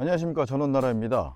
안녕하십니까 전원나라입니다.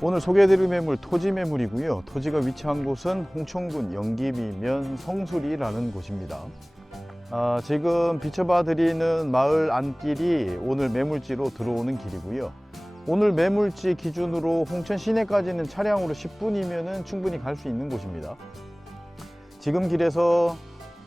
오늘 소개해드릴 매물 토지 매물이고요. 토지가 위치한 곳은 홍천군 영기미면 성수리라는 곳입니다. 아, 지금 비춰봐드리는 마을 안길이 오늘 매물지로 들어오는 길이고요. 오늘 매물지 기준으로 홍천 시내까지는 차량으로 10분이면 충분히 갈 수 있는 곳입니다. 지금 길에서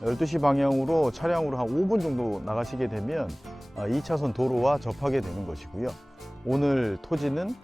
12시 방향으로 차량으로 한 5분 정도 나가시게 되면 2차선 도로와 접하게 되는 것이고요. 오늘 토지는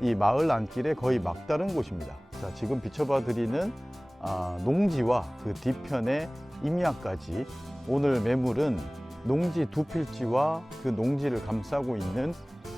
이 마을 안길에 거의 막다른 곳입니다. 자, 지금 비춰봐 드리는 아, 농지와 그 뒤편의 임야까지 오늘 매물은 농지 두 필지와 그 농지를 감싸고 있는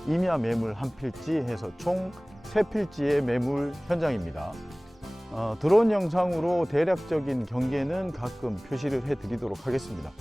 임야 매물 한 필지 해서 총 세 필지의 매물 현장입니다. 어, 드론 영상으로 대략적인 경계는 가끔 표시를 해 드리도록 하겠습니다.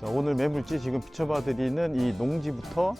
자, 오늘 매물지 지금 비춰봐 드리는 이 농지부터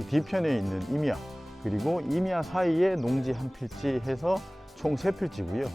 이 뒤편에 있는 임야 그리고 임야 사이에 농지 한 필지 해서 총 세 필지고요.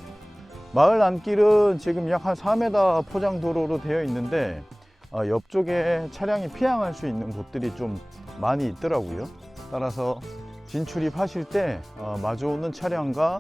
마을 안길은 지금 약 한 4m 포장 도로로 되어 있는데 어, 옆쪽에 차량이 피항할 수 있는 곳들이 좀 많이 있더라고요. 따라서 진출입하실 때 어, 마주오는 차량과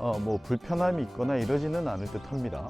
어, 뭐 불편함이 있거나 이러지는 않을 듯 합니다.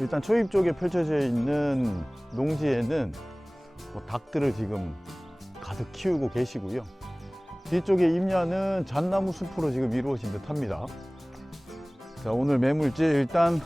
일단 초입 쪽에 펼쳐져 있는 농지에는 뭐 닭들을 지금 가득 키우고 계시고요. 뒤쪽에 임야는 잣나무 숲으로 지금 이루어진 듯 합니다. 자, 오늘 매물지 일단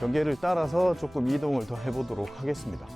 경계를 따라서 조금 이동을 더 해보도록 하겠습니다.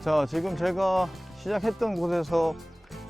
자, 지금 제가 시작했던 곳에서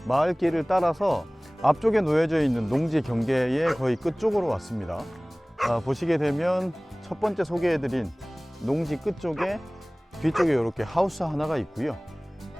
마을길을 따라서 앞쪽에 놓여져 있는 농지 경계의 거의 끝쪽으로 왔습니다. 아, 보시게 되면 첫 번째 소개해드린 농지 끝쪽에 뒤쪽에 이렇게 하우스 하나가 있고요.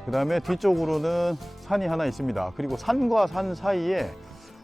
그 다음에 뒤쪽으로는 산이 하나 있습니다. 그리고 산과 산 사이에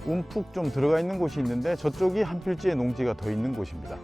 움푹 좀 들어가 있는 곳이 있는데 저쪽이 한 필지의 농지가 더 있는 곳입니다.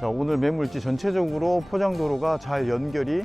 자, 오늘 매물지 전체적으로 포장도로가 잘 연결이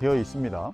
되어 있습니다.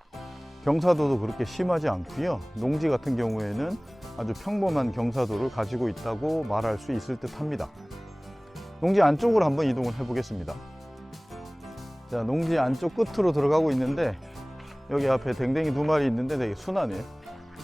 경사도도 그렇게 심하지 않고요. 농지 같은 경우에는 아주 평범한 경사도를 가지고 있다고 말할 수 있을 듯 합니다. 농지 안쪽으로 한번 이동을 해 보겠습니다. 자, 농지 안쪽 끝으로 들어가고 있는데 여기 앞에 댕댕이 두 마리 있는데 되게 순하네.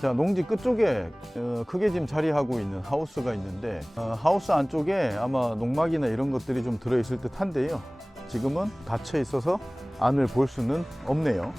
자, 농지 끝쪽에 어, 크게 지금 자리하고 있는 하우스가 있는데 어, 하우스 안쪽에 아마 농막이나 이런 것들이 좀 들어있을 듯 한데요. 지금은 닫혀 있어서 안을 볼 수는 없네요.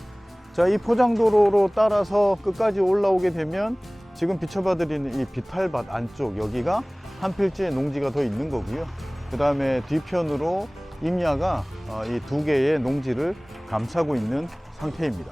자, 이 포장도로로 따라서 끝까지 올라오게 되면 지금 비춰봐 드리는 이 비탈밭 안쪽 여기가 한 필지의 농지가 더 있는 거고요. 그 다음에 뒤편으로 임야가 어, 이두 개의 농지를 감싸고 있는 상태입니다.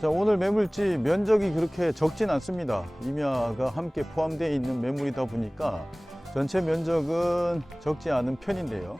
자, 오늘 매물지 면적이 그렇게 적진 않습니다. 임야가 함께 포함되어 있는 매물이다 보니까 전체 면적은 적지 않은 편인데요.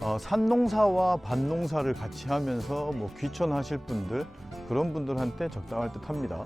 어, 산농사와 밭농사를 같이 하면서 뭐 귀촌하실 분들 그런 분들한테 적당할 듯 합니다.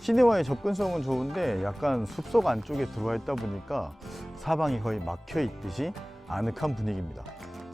시내와의 접근성은 좋은데 약간 숲속 안쪽에 들어와 있다 보니까 사방이 거의 막혀 있듯이 아늑한 분위기입니다.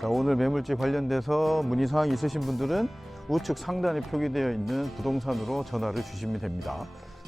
자, 오늘 매물지 관련돼서 문의사항 있으신 분들은 우측 상단에 표기되어 있는 부동산으로 전화를 주시면 됩니다.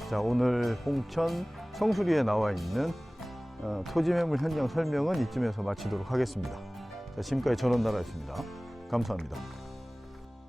자, 오늘 홍천 성수리에 나와 있는 어, 토지 매물 현장 설명은 이쯤에서 마치도록 하겠습니다. 자, 지금까지 전원나라였습니다. 감사합니다.